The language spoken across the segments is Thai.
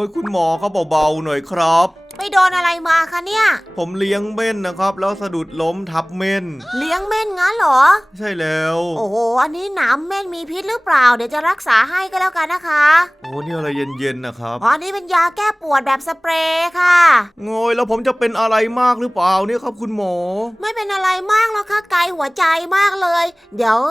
ยคุณหมอเขาเบาๆหน่อยครับ โดนอะไรมาคะเนี่ย ผมเลี้ยงเม่นนะครับ แล้วสะดุดล้มทับเม่น เลี้ยงเม่นงั้นเหรอ ใช่แล้ว โอ้โห อันนี้หนามเม่นมีพิษหรือเปล่า เดี๋ยวจะรักษาให้ก็แล้วกันนะคะ โอ้นี่อะไรเย็นๆนะครับ อ๋ออันนี้เป็นยาแก้ปวดแบบสเปรย์ค่ะ โงยแล้วผมจะเป็นอะไรมากหรือเปล่าเนี่ยครับคุณหมอ ไม่เป็นอะไรมากหรอกค่ะไกลหัวใจมากเลย เดี๋ยว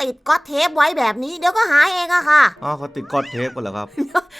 ติดก๊อตเทปไว้แบบนี้เดี๋ยวก็หายเองอะค่ะ อ้าวเขาติดกอดเทปกันเหรอครับ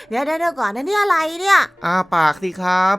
เดี๋ยวเดี๋ยวเดี๋ยวก่อนนะนี่อะไรเนี่ย อ้าปากสิครับ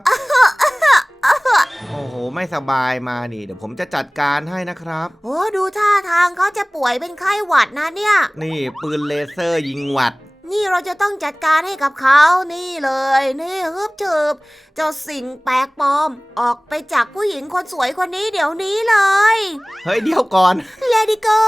โอ้โห ไม่สบายมานี่ เดี๋ยวผมจะจัดการให้นะครับ โอ้ดูท่าทางเขาจะป่วยเป็นไข้หวัดนะเนี่ย นี่ปืนเลเซอร์ยิงหวัด นี่เราจะต้องจัดการให้กับเขานี่เลย นี่ฮึบ เฉิบเจ้าสิ่งแปลกปลอม ออกไปจากผู้หญิงคนสวยคนนี้เดี๋ยวนี้เลย เฮ้ยเดี๋ยวก่อน Let it go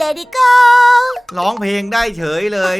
Let it go ร้องเพลงได้เฉยเลย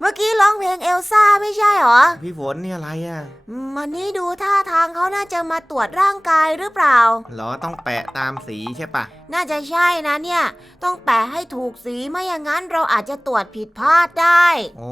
เมื่อกี้ร้องเพลงเอลซ่าไม่ใช่เหรอ พี่ฝนนี่อะไรอะอืมมันนี่ดูท่าทางเขาน่าจะมาตรวจร่างกายหรือเปล่า เหรอต้องแปะตามสีใช่ปะน่าจะใช่นะเนี่ย ต้องแปะให้ถูกสีไม่อย่างนั้นเราอาจจะตรวจผิดพลาดได้โอ้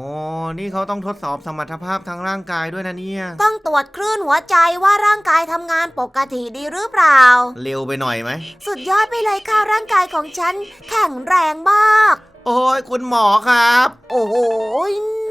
นี่เขาต้องทดสอบสมรรถภาพทางร่างกายด้วยนะเนี่ย ต้องตรวจคลื่นหัวใจว่าร่างกายทำงานปกติดีหรือเปล่า เร็วไปหน่อยไหม สุดยอดไปเลยค่ะร่างกายของฉันแข็งแรงมาก โอ้ยคุณหมอครับ โอ้โห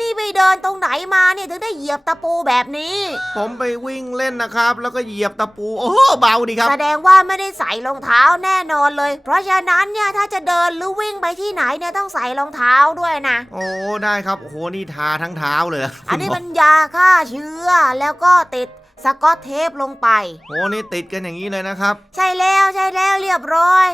นี่ไปเดินตรงไหนมาเนี่ยถึงได้เหยียบตะปูแบบนี้ ผมไปวิ่งเล่นนะครับ แล้วก็เหยียบตะปู โอ้โหเบาดีครับ แสดงว่าไม่ได้ใส่รองเท้าแน่นอนเลย เพราะฉะนั้นเนี่ยถ้าจะเดินหรือวิ่งไปที่ไหนเนี่ยต้องใส่รองเท้าด้วยนะ โอ้ได้ครับ โอ้โหนี่ทาทั้งเท้าเลยอันนี้คุณหมมันยาฆ่าเชื้อแล้วก็ติด สกอตเทปลงไปโอ้นี่ติดกันอย่างนี้เลยนะครับ ใช่แล้วใช่แล้วเรียบร้อย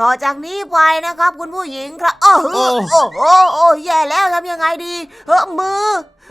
ต่อจากนี้ไปนะครับ คุณผู้หญิงครับโอ้โหโอ้โอ้โหโอ้แย่แล้วทำยังไงดีเฮ้อมือ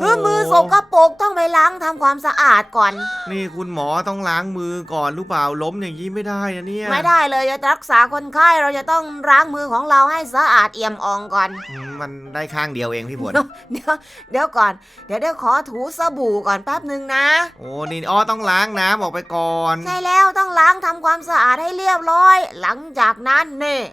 เฮ้อมือสกปรกต้องไปล้างทำความสะอาดก่อน นี่คุณหมอต้องล้างมือก่อนหรือเปล่าล้มอย่างนี้ไม่ได้นะเนี่ยไม่ได้เลยจะรักษาคนไข้เราจะต้องล้างมือของเราให้สะอาดเอี่ยมอ่องก่อน อืมมันได้ข้างเดียวเองพี่ฝนเดี๋ยวเดี๋ยวก่อน เดี๋ยวเดี๋ยวขอถูสบู่ก่อนแป๊บหนึ่งนะ โอ้นี่อ๋อต้องล้างน้ำออกไปก่อน ใช่แล้วต้องล้างทำความสะอาดให้เรียบร้อย หลังจากนั้นเนี่ย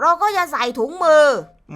เราก็จะใส่ถุงมือ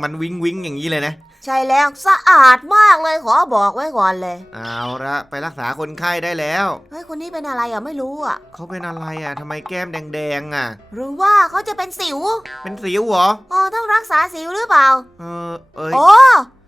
มันวิงวิงอย่างนี้เลยนะ ใช่แล้วสะอาดมากเลยขอบอกไว้ก่อนเลย เอาละไปรักษาคนไข้ได้แล้ว เฮ้ยคนนี้เป็นอะไรอะไม่รู้อะ เขาเป็นอะไรอะทำไมแก้มแดงๆอะ หรือว่าเขาจะเป็นสิวเป็นสิวเหรออ๋อต้องรักษาสิวหรือเปล่า เออเอ้ยโอ้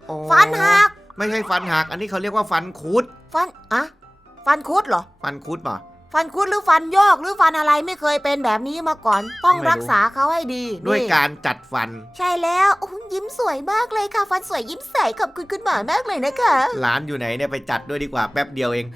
โอ้ฟันหัก ไม่ใช่ฟันหัก อันนี้เขาเรียกว่าฟันคุด ฟันอะฟันคุดเหรอ ฟันคุดป่ะ ฟันคุดหรือฟันโยกหรือฟันอะไรไม่เคยเป็นแบบนี้มาก่อน ต้องไม่รู้รักษาเขาให้ดีด้วยนี่การจัดฟัน ใช่แล้วโอ้ยิ้มสวยมากเลยค่ะ ฟันสวยยิ้มใสขอบคุณคุณหมอมากเลยนะคะร้านอยู่ไหนเนี่ยไปจัดด้วยดีกว่าแป๊บเดียวเอง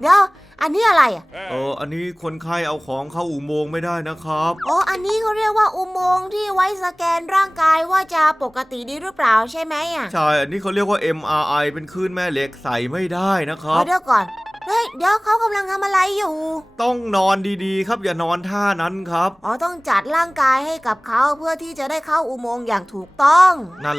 เดี๋ยวอันนี้อะไรอะเออ อันนี้คนไข้เอาของเข้าอุโมงค์ไม่ได้นะครับ อ๋ออันนี้เขาเรียกว่าอุโมงค์ที่ไว้สแกนร่างกายว่าจะปกติดีหรือเปล่าใช่ไหมอะใช่ อันนี้เขาเรียกว่า MRI เป็นคลื่นแม่เหล็กใส่ไม่ได้นะครัเอาบเดี๋ยวก่อน เฮ้ยเดี๋ยวเขากำลังทำอะไรอยู่ ต้องนอนดีๆ ครับอย่านอนท่านั้นครับ อ๋อต้องจัดร่างกายให้กับเขาเพื่อที่จะได้เข้าอุโมงค์อย่างถูกต้อง นั่น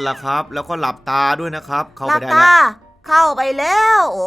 แหละครับ แล้วก็หลับตาด้วยนะครับ เข้าหลัไปได้ตาแล้วเข้าไปแล้ว โอ้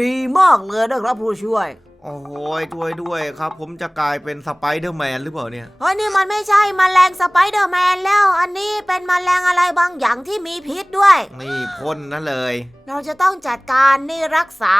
ดีมากเลยนะครับผู้ช่วย โอ้โหช่วยด้วยครับ ผมจะกลายเป็นสไปเดอร์แมนหรือเปล่าเนี่ย เฮ้ยนี่มันไม่ใช่มแมลงสไปเดอร์แมนแล้ว อันนี้เป็นมแมลงอะไรบางอย่างที่มีพิษด้วย นี่พ่นนั่นเลย เราจะต้องจัดการนี่รักษา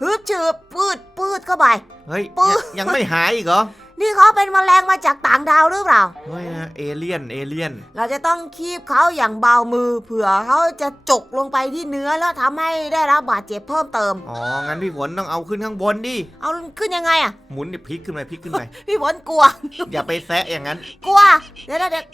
ฮึบชืบปืดปืดเข้าไป เฮ้ยปึ๊ยับงยังไม่หายอีกเหรอ นี่เขาเป็นมแมลงมาจากต่างดาวหรือเปล่าเฮ้ยนะเอเลี่ยนเอเลี่ยน เราจะต้องคีบเขาอย่างเบามือเผื่อเขาจะจกลงไปที่เนื้อแล้วทำให้ได้รับบาดเจ็บเพิ่มเติม อ๋อ งั้นพี่ฝนต้องเอาขึ้นข้างบนดิ เอาขึ้นยังไงอะหมุนนี่พลิกขึ้นไปพลิกขึ้นไป พี่ฝนกลัว อย่าไปแซะอย่างนั้น กลัวเดี๋ยวเดี๋ยวเดี๋ยว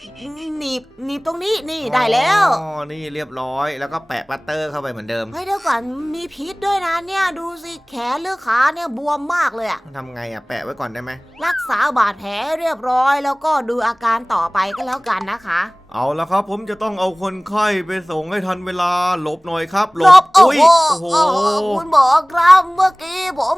หนีบหนีบตรงนี้นี่ได้แล้ว อ๋อ นี่เรียบร้อย แล้วก็แปะปัตเตอร์เข้าไปเหมือนเดิม เฮ้ยเดี๋ยวก่อนมีพิษด้วยนะเนี่ยดูสิแขนหรือขาเนี่ยบวมมากเลยอะทำไงอะแปะไว้ก่อนได้ไหมรักษาบาดแผลเรียบร้อย แล้วก็ดูอาการต่อไปก็แล้วกันนะคะ เอาละครับ ผมจะต้องเอาคนไข้ไปส่งให้ทันเวลาหลบหน่อยครับหลหลบโอ้อุ้ยโหโอ้โหโอ้โหคุณหมอครับเมื่อกี้ผม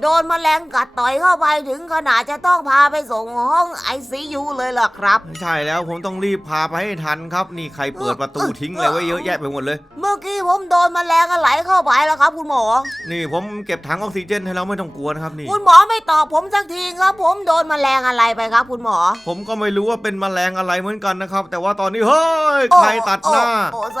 โดนแมลงกัดต่อยเข้าไปถึงขนาดจะต้องพาไปส่งห้องไอซียูเลยล่ะครับ ใช่แล้วผมต้องรีบพาไปให้ทันครับ นี่ใครเปิดประตูทิ้งอะไรไว้เยอะแยะไปหมดเลย เมื่อกี้ผมโดนแมลงอะไรเข้าไปแล้วครับ คุณหมอ นี่ผมเก็บถังออกซิเจนให้แล้วไม่ต้องกลัวนะครับนี่ คุณหมอไม่ตอบผมสักทีครับ ผมโดนแมลงอะไรไปครับ คุณหมอ ผมก็ไม่รู้ว่าเป็นแมลงอะไรเหมือนกันนะครับแต่ว่าตอนนี้เฮ้ยใครตัดหน้าโอ้โอ้แ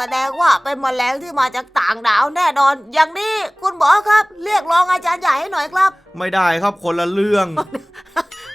สดงว่าเป็นแมลงที่มาจากต่างดาวแน่นอน อย่างนี้คุณหมอครับ เรียกรองอาจารย์ใหญ่ให้หน่อยครับ ไม่ได้ครับคนละเรื่อง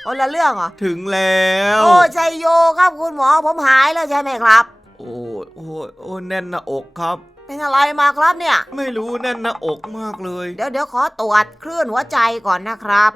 คนละเรื่องเหรอถึงแล้ว โอ้ชัยโยครับคุณหมอผมหายแล้วใช่ไหมครับ โอ้ยโอ้ยโอ้ยแน่นหน้าอกครับเป็นอะไรมาครับเนี่ย ไม่รู้แน่นหน้าอกมากเลย เดี๋ยวเดี๋ยวขอตรวจคลื่นหัวใจก่อนนะครับ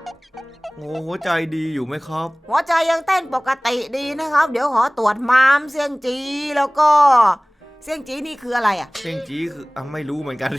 โอ้หัวใจดีอยู่ไหมครับ หัวใจยังเต้นปกติดีนะครับ เดี๋ยวขอตรวจม้ามเสียงจีแล้วก็ เสียงจีนี่คืออะไรอะเชียงจีคืออะไม่รู้เหมือนกัน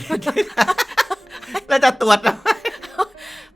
แล้วจะตรวจอะ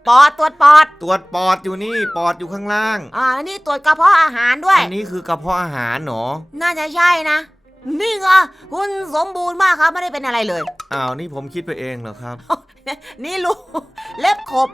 ปอดตรวจปอด ตรวจปอดอยู่นี่ปอดอยู่ข้างล่าง อ่าแล้วนี่ตรวจกระเพาะอาหารด้วย อันนี้คือกระเพาะอาหารเหรอน่าจะใช่นะ นี่ไงคุณสมบูรณ์มากครับไม่ได้เป็นอะไรเลย อ้าวนี่ผมคิดไปเองเหรอครับ นี่ลูกเล็บขบ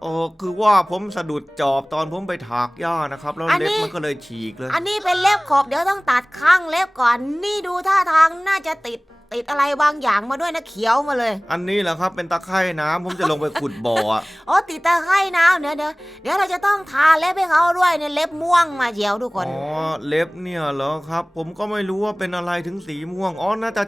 โอ้คือว่าผมสะดุดจอบตอนผมไปถากหญ้านะครับ แล้วอันนี้ เล็บมันก็เลยฉีกเลย อันนี้เป็นเล็บขบเดี๋ยวต้องตัดข้างเล็บก่อน นี่ดูท่าทางน่าจะติดติดอะไรบางอย่างมาด้วยนะเขียวมาเลย อันนี้แหละครับเป็นตะไคร่น้ำผมจะลงไปขุดบ่ออะอ๋อติดตะไคร่น้ำเดี๋ยวเดี๋ยวเดี๋ยวเราจะต้องทาเล็บให้เขาด้วยเนี่ยเล็บม่วงมาเฉียวทุกคนอ๋อเล็บเนี่ยเหรอครับ ผมก็ไม่รู้ว่าเป็นอะไรถึงสีม่วงอ๋อน่าจะ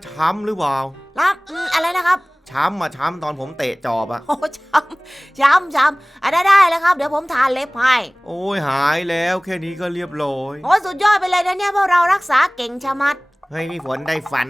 ช้ำหรือเปล่าแล้วอืมอะไรนะครับ ช้ำมาช้ำตอนผมเตะจอบอะโอ้ช้ำช้ำช้ำอะได้ได้แล้วครับ เดี๋ยวผมทาเล็บให้โอ้ยหายแล้วแค่นี้ก็เรียบร้อยโอ้สุดยอดไปเลยนะเนี่ยเพราะเรารักษาเก่งชะมัดให้พี่ฝนได้ฟัน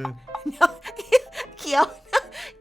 เขียว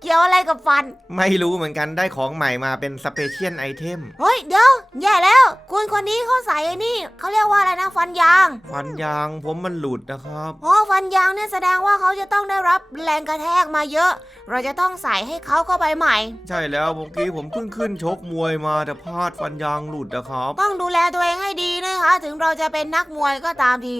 เกี่ยวอะไรกับฟัน ไม่รู้เหมือนกันได้ของใหม่มาเป็นสเปเชียลไอเทมเฮ้ยเดี๋ยวแย่แล้ว คุณคนนี้เขาใส่ไอ้นี่เขาเรียกว่าอะไรนะฟันยางฟันยางผมมันหลุดนะครับ อ๋อฟันยางเนี่ยแสดงว่าเขาจะต้องได้รับแรงกระแทกมาเยอะ เราจะต้องใส่ให้เขาเข้าไปใหม่ ใช่แล้วเมื่อกี้ผมเพิ่งขึ้นชกมวยมาแต่พลาดฟันยางหลุดนะครับ ต้องดูแลตัวเองให้ดีนะคะ ถึงเราจะเป็นนักมวยก็ตามที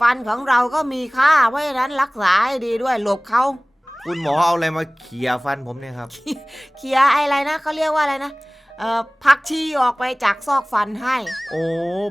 ฟันของเราก็มีค่าเพราะฉะนั้นรักษาให้ดีด้วยหลบเขา คุณหมอเอาอะไรมาเขี่ยฟันผมเนี่ยครับเคลียร์ไอ้อะไรนะเขาเรียกว่าอะไรนะเอ่อพักชีออกไปจากซอกฟันให้ โอ้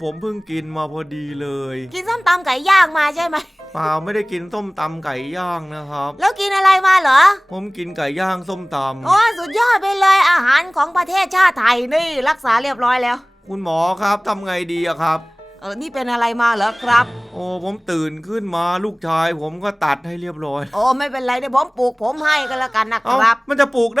ผมเพิ่งกินมาพอดีเลย กินส้มตำไก่ย่างมาใช่ไหมเปล่าไม่ได้กินส้มตำไก่ย่างนะครับ แล้วกินอะไรมาเหรอ ผมกินไก่ย่างส้มตโอ้สุดยอดไปเลยอาหารของประเทศชาติไทยนี่ รักษาเรียบร้อยแล้วำคุณหมอครับทำไงดีอะครับ เออนี่เป็นอะไรมาเหรอครับ โอ้ผมตื่นขึ้นมาลูกชาย ผมก็ตัดให้เรียบร้อยโอ้ไม่เป็นไรเดี๋ยวผมปลูกผมให้กันละกันนะคเอ้ารับ มันจะปลูกไ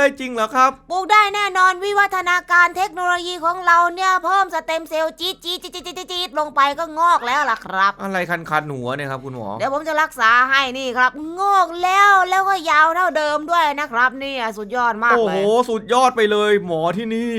ด้จริงเหรอครับ ปลูกได้แน่นอนวิวัฒนาการเทคโนโลยีของเราเนี่ยเพิ่มสเต็มเซลล์จี๊ดจี๊ดจี๊ดจี๊ดจี๊ดจี๊ดลงไปก็งอกแล้วล่ะครับ อะไรคันคันๆหัวเนี่ยครับคุณหมอเดี๋ยวผมจะรักษาให้นี่ครับ งอกแล้วแล้วก็ยาวเท่าเดิมด้วยนะครับเนี่ยสุดยอดมากโอ้เลโหย สุดยอดไปเลย หมอที่นี่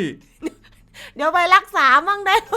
เดี๋ยวไปรักษามั่งได้ไหม